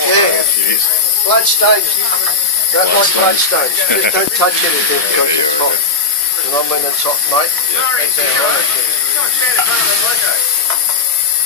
Hair. Bloodstones. Don't like bloodstones. Just don't touch anything because it's hot. And I mean it's hot, mate. It.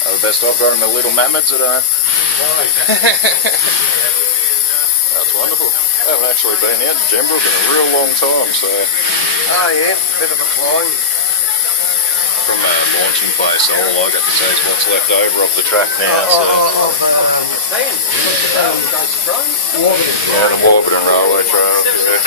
Uh, the best I've got are my little mammods at home. That's wonderful. I haven't actually been out to Gembrook in a real long time, so Oh yeah, bit of a climb. from a launching place, all I got to say is what's left over of the track now. So Oh, um, yeah, the Warburton Railway Trail. Yeah.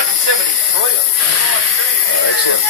Oh, excellent.